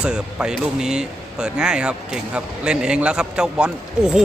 เสิร์ฟไปลูกนี้เปิดง่ายครับเก่งครับเล่นเองแล้วครับเจ้าบอลโอ้โห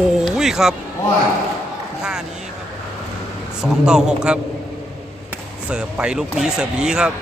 ครับท่านี้ครับสองต่อหกครับ เสิร์ฟไปลูกนี้เสิร์ฟดีครับ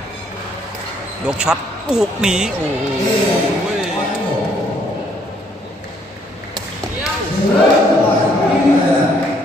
ยกช็อตลูกนี้โอ้โห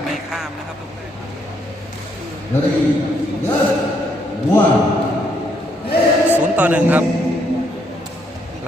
ไม่ข้ามนะครับลูกแรกศูนย์ต่อหนึ่งครับ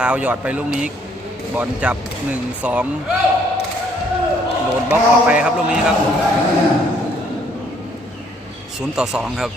ลาวหยอดไปลูกนี้ บอลจับหนึ่งสองโดนบล็อกออกไปครับลูกนี้ครับศูนย์ต่อสองครับ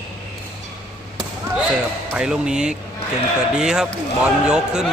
เสิร์ฟไปลูกนี้เก่งเปิดดีครับ บอลยกขึ้น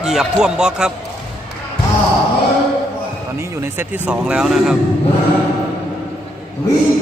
เหยียบท่วมบล็อกครับ ตอนนี้อยู่ในเซตที่ 2 แล้วนะครับ Three.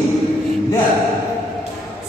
Left.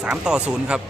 3ต่อ0ครับ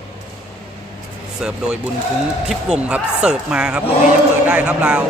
เสิร์ฟโดยบุญคุ้งทิพวงครับ เสิร์ฟมาครับลูกนี้ยังเปิด ได้ครับลาว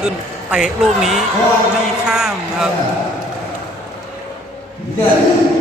ขึ้นเตะลูกนี้ไม่ข้ามครับ Left.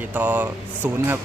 4ต่อ0ครับ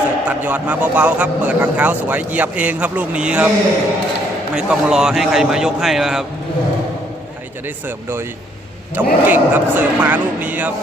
เสร์ฟตัดยอดมาเบาๆครับ เปิดทางเท้าสวยเหยียบเองครับลูกนี้ครับ ไม่ต้องรอให้ใครมายกให้แล้วครับใครจะได้เสิร์ฟโดยเจ้าเก่งครับเสิร์ฟมาลูกนี้ครับ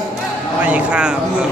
ไม่ข้ามครับ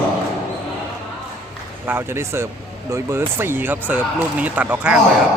เราวจะได้เสิร์ฟ โดยเบอร์สี่ครับเสิร์ฟลูกนี้ตัดออกข้างไปครับ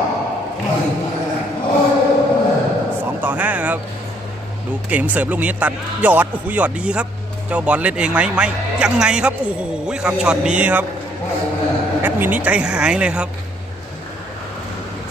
สองต่อห้าครับ ดูเกมเสิร์ฟลูกนี้ตัดหยอดโอ้โหหยอดดีครับ เจ้าบอลเล่นเองไหมไม่ยังไงครับโอ้โหครับช็อตนี้ครับแอดมินนี้ใจหายเลยครับ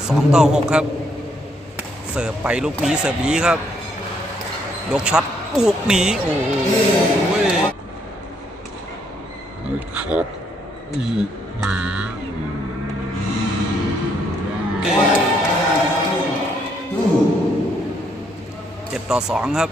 สองต่อหกครับ เสิร์ฟไปลูกนี้เสิร์ฟดีครับ ยกช็อตลูกนี้โอ้โหเจ็ดต่อ สองครับ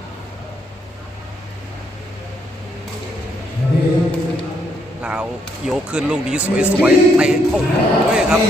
เรายกขึ้นลูกนี้สวยๆเตะโอ้โหครับ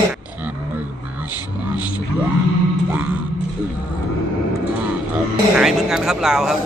หายเหมือนกันครับลาวครับ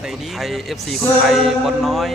เตะดีไทย FC คนไทยบอลน้อย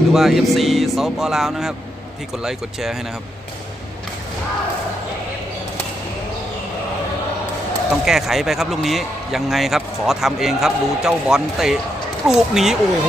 หรือว่า FC สปลาวนะครับ ที่กดไลค์กดแชร์ให้นะครับ ต้องแก้ไขไปครับลูกนี้ยังไงครับขอทำเองครับดูเจ้าบอลเตะลูกนี้โอ้โห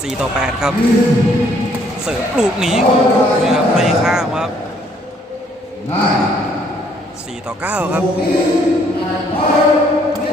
สี่ต่อแปดครับ เสิร์ฟลูกนี้โอ้โหครับไม่ข้ามครับสี่ต่อเก้าครับ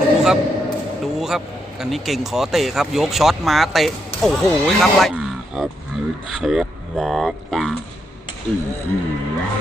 ดูครับ ดูครับ อันนี้เก่งขอเตะครับยกช็อตมาเตะโอ้โหครับไล่ครับยกช็อตมาเตะโอ้โห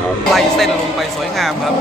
ครับไล่เส้นลงไปสวยงามครับ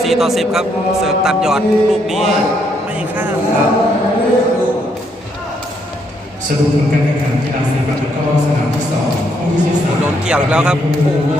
สี่ต่อสิบครับ เสิร์ฟตัดหยอดลูกนี้ไม่ข้ามครับสรุปผลการแข่งขันกีฬาสีบัตรแล้วก็สนามที่สองคู่ที่สามโดนเกี่ยวอีกแล้วครับโอ้โห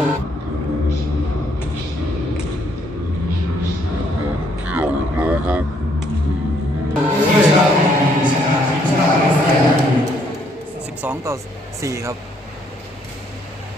12ต่อ 4 ครับ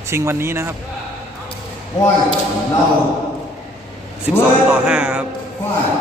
ชิงวันนี้นะครับ One. Now. 12 ต่อ 5 ครับ Five.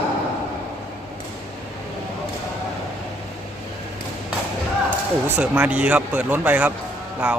โอ้โหเสิร์ฟมาดีครับ เปิดล้นไปครับลาว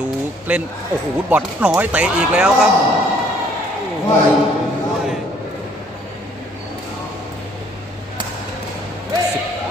ดูเล่น โอ้โหบอลน้อยเตะอีกแล้วครับ Five.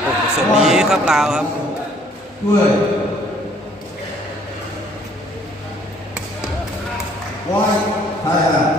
โอ้โหเสิร์ฟดีครับลาวครับ Good. One. Thailand.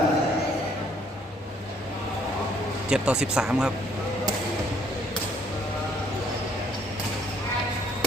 7ต่อ13ครับ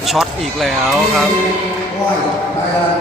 ช็อตอีกแล้วครับ One. Thailand.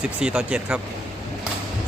14ต่อ7ครับ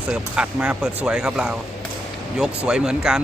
เสิร์ฟอัดมาเปิดสวยครับลายกสวยเหมือนกัน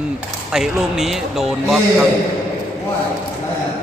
เตะลูกนี้โดนบล็อกครับ One. Thailand.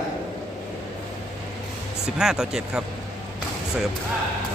15 ต่อ 7 ครับ เสิร์ฟ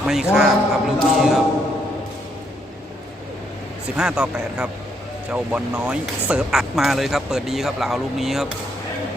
ไม่ข้ามครับลูกนี้ครับ 15 ต่อ 8 ครับ เจ้าบอลน้อยเสิร์ฟอัดมาเลยครับ เปิดดีครับลาวลูกนี้ครับ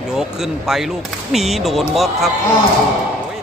ยกขึ้นไปลูกนี้โดนบล็อกครับโอ้โห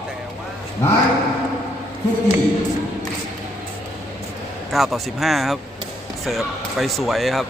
แต่ว่า9ต่อ 15 ครับ เสิร์ฟไปสวยครับ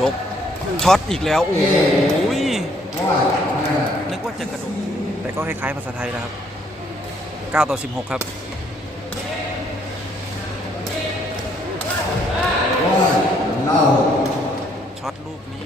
ยกช็อตอีกแล้ว โอ้โหนึกว่าจะกระโดดแต่ก็คล้ายๆภาษาไทยแล้วครับ 9 ต่อ 16 ครับช็อตลูกนี้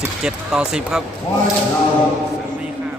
สิบเจ็ดต่อสิบครับไม่ข้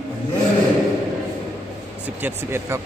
สิบเจ็ดสิบเอ็ดครับ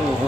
โอ้โห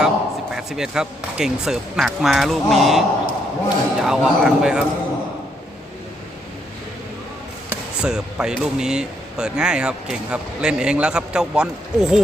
ครับ18 11 ครับ เก่งเสิร์ฟหนักมาลูกนี้ White, ยาวออกหลังไปครับ เสิร์ฟไปลูกนี้เปิดง่ายครับ เก่งครับเล่นเองแล้วครับ เจ้าบอลโอ้โห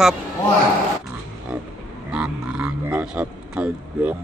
ครับ White. เล่นเองแล้วครับเจ้าบอล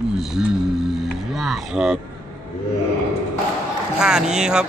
อือหือครับท่านี้ครับ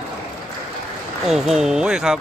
โอ้โหครับ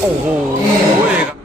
โอ้โหครับ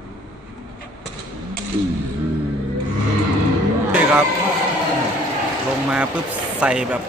นี่ครับ ลงมาปุ๊บใส่แบบ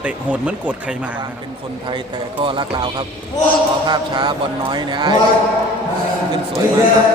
เตะโหดเหมือนโกดใครมานะครับเป็นคนไทยแต่ก็รักลาวครับพอภาพช้าบอลน้อยเนี่ยไอ้ขึ้นสวยมากครับ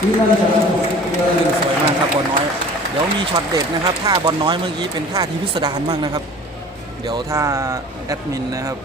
ขึ้นสวยมากครับบอลน้อย เดี๋ยวมีช็อตเด็ดนะครับท่าบอลน้อยเมื่อกี้เป็นท่าที่พิสดารมากนะครับ เดี๋ยวถ้าแอดมินนะครับ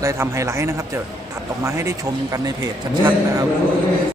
ได้ทำไฮไลท์นะครับ จะตัดออกมาให้ได้ชมกันในเพจชัดๆนะครับ